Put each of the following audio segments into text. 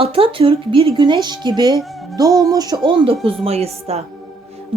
Atatürk bir güneş gibi doğmuş 19 Mayıs'ta.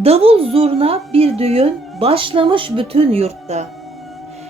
Davul zurna bir düğün başlamış bütün yurtta.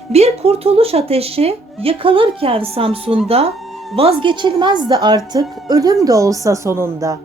Bir kurtuluş ateşi yakılırken Samsun'da vazgeçilmezdi artık ölüm de olsa sonunda.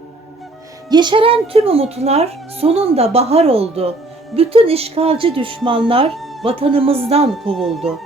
Yeşeren tüm umutlar sonunda bahar oldu. Bütün işgalci düşmanlar vatanımızdan kovuldu.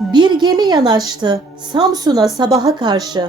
Bir gemi yanaştı Samsun'a sabaha karşı.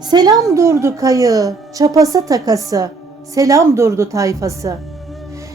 Selam durdu kayığı, çapası takası, selam durdu tayfası.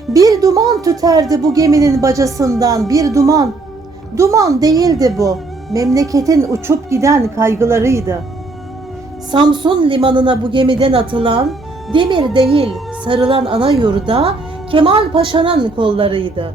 Bir duman tüterdi bu geminin bacasından bir duman. Duman değildi bu, memleketin uçup giden kaygılarıydı. Samsun limanına bu gemiden atılan, demir değil sarılan ana yurda Kemal Paşa'nın kollarıydı.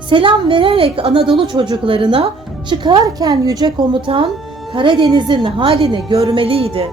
Selam vererek Anadolu çocuklarına çıkarken yüce komutan Karadeniz'in halini görmeliydi.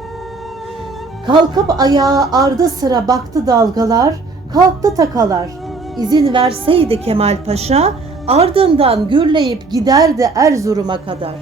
Kalkıp ayağa ardı sıra baktı dalgalar, kalktı takalar. İzin verseydi Kemal Paşa ardından gürleyip giderdi Erzurum'a kadar.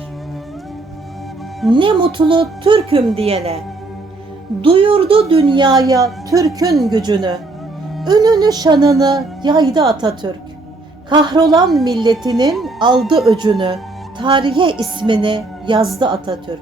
Ne mutlu Türk'üm diyene. Duyurdu dünyaya Türk'ün gücünü. Ününü şanını yaydı Atatürk. Kahrolan milletinin aldı öcünü. Tarihe ismini yazdı Atatürk.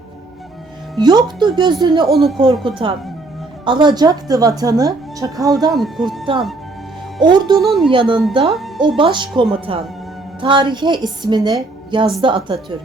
Yoktu gözünü onu korkutan. Alacaktı vatanı çakaldan kurttan. Ordunun yanında o başkomutan. Tarihe ismini yazdı Atatürk.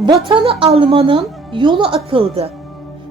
Vatanı almanın yolu akıldı.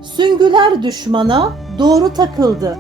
Süngüler düşmana doğru takıldı.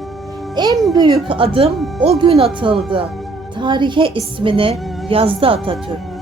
En büyük adım o gün atıldı. Tarihe ismini yazdı Atatürk.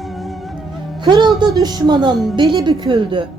Kırıldı düşmanın beli büküldü.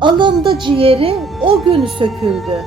Alındı ciğeri o gün söküldü.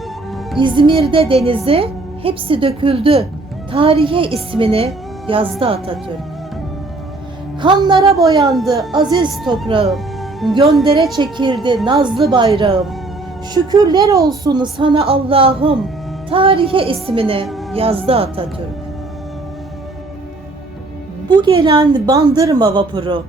İzmir'de denize hepsi döküldü. Tarihe ismini yazdı Atatürk. Kanlara boyandı aziz toprağım. Göndere çekirdi nazlı bayrağım. Şükürler olsun sana Allah'ım. Tarihe ismini yazdı Atatürk. Bu gelen bandırma vapuru.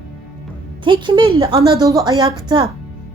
Tekmil Anadolu ayakta.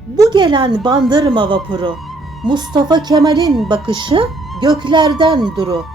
Bu gelen bandırma vapuru. Mustafa Kemal'in bakışı göklerden duru.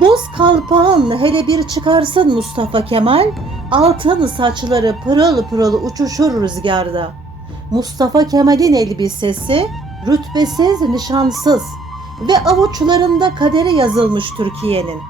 Boz kalpağın hele bir çıkarsın Mustafa Kemal, altın saçları pırıl pırıl uçuşur rüzgarda. Mustafa Kemal'in elbisesi rütbesiz, nişansız ve avuçlarında kaderi yazılmış Türkiye'nin.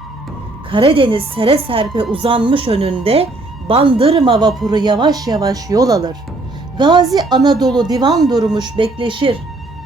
Karadeniz sere serpe uzanmış önünde bandırma vapuru yavaş yavaş yol alır. Gazi Anadolu divan durmuş bekleşir.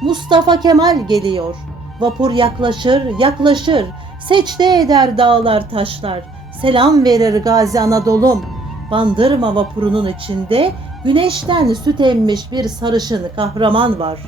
Mustafa Kemal geliyor. Vapur yaklaşır, yaklaşır. Secde eder dağlar taşlar. Selam verir Gazi Anadolu'm. Bandırma vapurunun içinde güneşten süt emmiş bir sarışın kahraman var.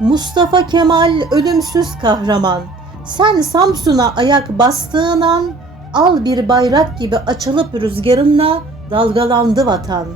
Mustafa Kemal ölümsüz kahraman. Sen Samsun'a ayak bastığın an al bir bayrak gibi açılıp rüzgarınla dalgalandı vatan.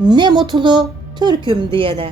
Ne mutlu Türk'üm diyene.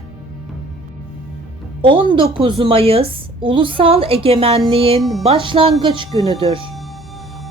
19 Mayıs Ulusal Egemenliğin başlangıç günüdür.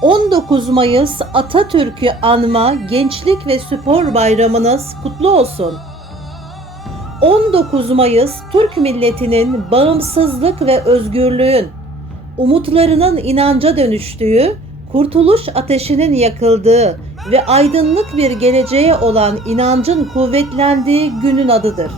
19 Mayıs Atatürk'ü anma Gençlik ve Spor Bayramınız kutlu olsun. 19 Mayıs Türk milletinin bağımsızlık ve özgürlüğün, umutlarının inanca dönüştüğü, kurtuluş ateşinin yakıldığı ve aydınlık bir geleceğe olan inancın kuvvetlendiği günün adıdır.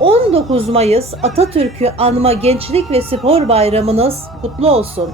19 Mayıs Atatürk'ü anma Gençlik ve Spor Bayramınız kutlu olsun.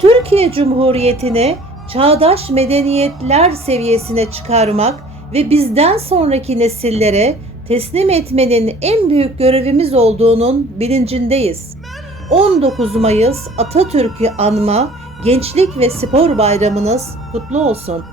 Türkiye Cumhuriyeti'ni çağdaş medeniyetler seviyesine çıkarmak ve bizden sonraki nesillere teslim etmenin en büyük görevimiz olduğunun bilincindeyiz. 19 Mayıs Atatürk'ü anma Gençlik ve Spor Bayramınız kutlu olsun.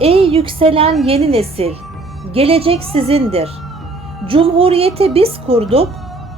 Ey yükselen yeni nesil, gelecek sizindir. Cumhuriyeti biz kurduk,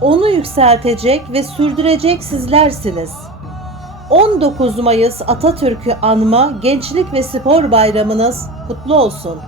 onu yükseltecek ve sürdürecek sizlersiniz. 19 Mayıs Atatürk'ü anma Gençlik ve Spor Bayramınız kutlu olsun.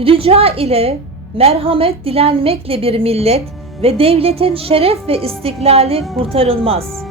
Rica ile merhamet dilenmekle bir millet ve devletin şeref ve istiklali kurtarılmaz.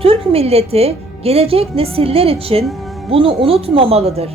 Türk milleti gelecek nesiller için bunu unutmamalıdır.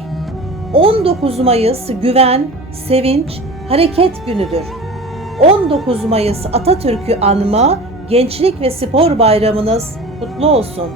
19 Mayıs güven, sevinç, hareket günüdür. 19 Mayıs Atatürk'ü anma Gençlik ve Spor Bayramınız kutlu olsun.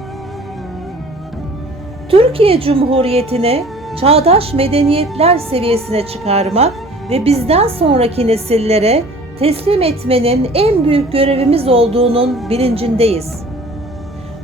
Türkiye Cumhuriyeti'ni çağdaş medeniyetler seviyesine çıkarmak ve bizden sonraki nesillere teslim etmenin en büyük görevimiz olduğunun bilincindeyiz.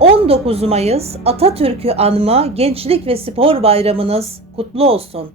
19 Mayıs Atatürk'ü anma Gençlik ve Spor Bayramınız kutlu olsun.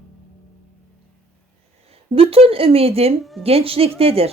Bütün ümidim gençliktedir.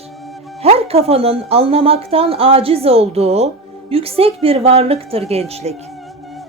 Her kafanın anlamaktan aciz olduğu yüksek bir varlıktır gençlik.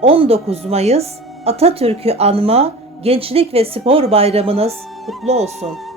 19 Mayıs Atatürk'ü anma Gençlik ve Spor Bayramınız kutlu olsun.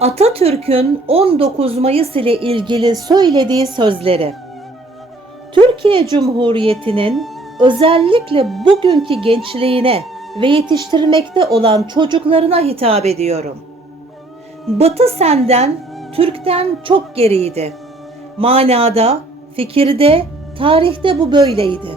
Atatürk'ün 19 Mayıs ile ilgili söylediği sözleri. Türkiye Cumhuriyeti'nin özellikle bugünkü gençliğine ve yetiştirmekte olan çocuklarına hitap ediyorum. Batı senden, Türk'ten çok geriydi. Manada, fikirde, tarihte bu böyleydi.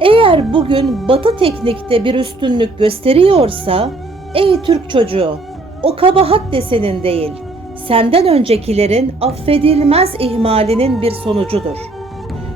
Eğer bugün Batı teknikte bir üstünlük gösteriyorsa, ey Türk çocuğu, o kabahat de senin değil, senden öncekilerin affedilmez ihmalinin bir sonucudur.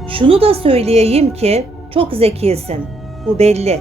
Şunu da söyleyeyim ki çok zekisin. Bu belli.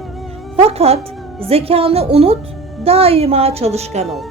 Fakat zekanı unut, daima çalışkan ol.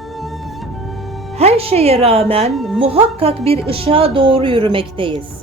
Her şeye rağmen muhakkak bir ışığa doğru yürümekteyiz.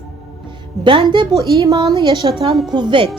Bende bu imanı yaşatan kuvvet,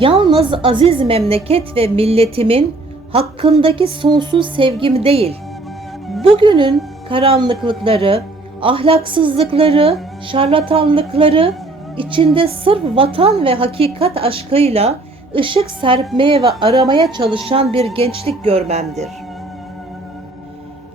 yalnız aziz memleket ve milletimin hakkındaki sonsuz sevgim değil, bugünün karanlıklıkları, ahlaksızlıkları, şarlatanlıkları içinde sırf vatan ve hakikat aşkıyla ışık serpmeye ve aramaya çalışan bir gençlik görmemdir.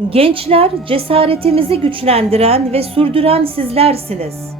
Gençler cesaretimizi güçlendiren ve sürdüren sizlersiniz.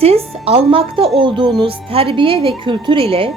Siz almakta olduğunuz terbiye ve kültür ile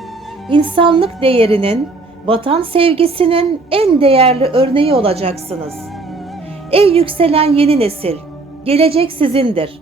insanlık değerinin, vatan sevgisinin en değerli örneği olacaksınız. Ey yükselen yeni nesil, gelecek sizindir.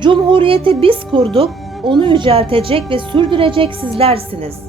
Cumhuriyeti biz kurduk, onu yüceltecek ve sürdürecek sizlersiniz.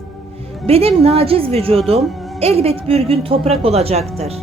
Benim naciz vücudum elbet bir gün toprak olacaktır.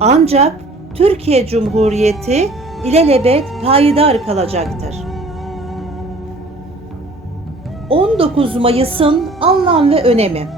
Ancak Türkiye Cumhuriyeti ilelebet payidar kalacaktır. 19 Mayıs'ın anlam ve önemi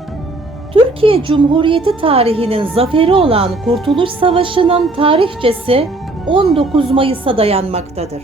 Türkiye Cumhuriyeti tarihinin zaferi olan Kurtuluş Savaşı'nın tarihçesi 19 Mayıs'a dayanmaktadır.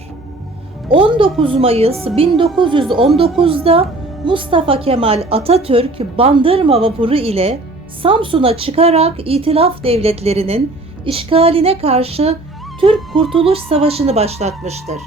19 Mayıs 1919'da Mustafa Kemal Atatürk Bandırma vapuru ile Samsun'a çıkarak İtilaf devletlerinin işgaline karşı Türk Kurtuluş Savaşı'nı başlatmıştır.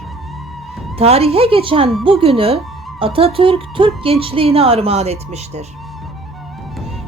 Tarihe geçen bu günü Atatürk Türk gençliğine armağan etmiştir.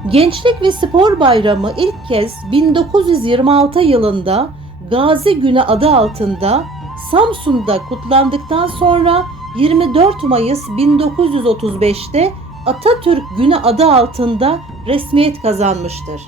Gençlik ve Spor Bayramı ilk kez 1926 yılında Gazi Günü adı altında Samsun'da kutlandıktan sonra 24 Mayıs 1935'te Atatürk Günü adı altında resmiyet kazanmıştır.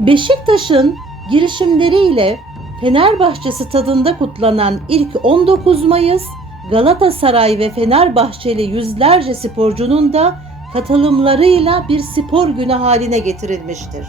Beşiktaş'ın girişimleriyle Fenerbahçe stadında kutlanan ilk 19 Mayıs Galatasaray ve Fenerbahçeli yüzlerce sporcunun da katılımlarıyla bir spor günü haline getirilmiştir.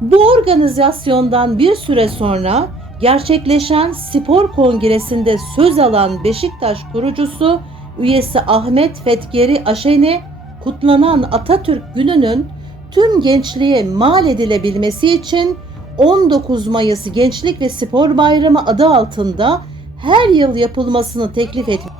Bu organizasyondan bir süre sonra gerçekleşen spor kongresinde söz alan Beşiktaş kurucusu üyesi Ahmet Fetkeri Aşeni kutlanan Atatürk gününün tüm gençliğe mal edilebilmesi için 19 Mayıs Gençlik ve Spor Bayramı adı altında her yıl yapılmasını teklif etmiş.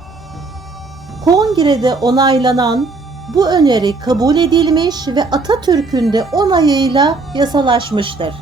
Kongrede onaylanan bu öneri kabul edilmiş ve Atatürk'ün de onayıyla yasalaşmıştır.